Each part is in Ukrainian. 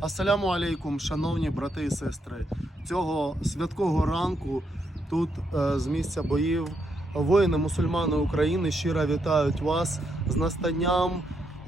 Ассаляму алейкум, шановні брати і сестри. Цього святкого ранку тут е, з місця боїв воїни мусульмани України щиро вітають вас з настанням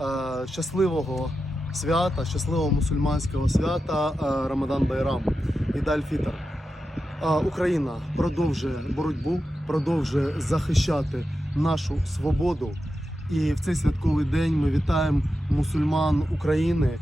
е, щасливого свята, щасливого мусульманського свята е, Рамадан Байрам Ідаль Фітр. А, Україна продовжує боротьбу, продовжує захищати нашу свободу. І в цей святковий день ми вітаємо мусульман України,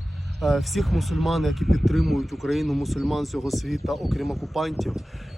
всіх мусульман, які підтримують Україну, мусульман цього світа, окрім окупантів.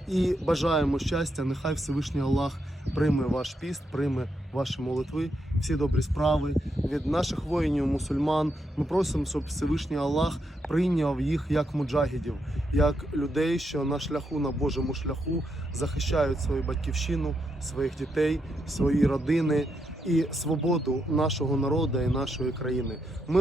І бажаємо щастя. Нехай Всевишній Аллах прийме ваш піст, прийме ваші молитви, всі добрі справи від наших воїнів, мусульман. Ми просимо, щоб Всевишній Аллах прийняв їх як муджагідів, як людей, що на шляху, на Божому шляху захищають свою батьківщину, своїх дітей, свої родини і свободу нашого народу і нашої країни. Ми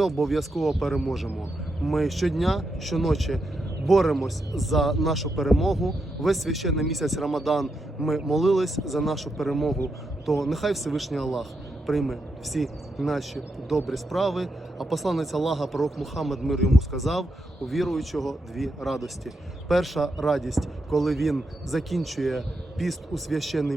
обов'язково переможемо. Ми щодня, щоночі боремось за нашу перемогу. Весь священний місяць Рамадан ми молились за нашу перемогу. То нехай Всевишній Аллах прийме всі наші добрі справи. А посланець Аллаха, пророк Мухаммед мир йому сказав: у віруючого дві радості. Перша радість, коли він закінчує піст у священний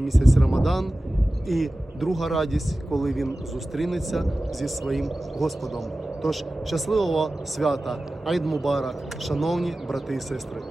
місяць Рамадан, і друга радість, коли він зустрінеться зі своїм Господом. Тож щасливого свята, Айд Мубарак, шановні брати і сестри.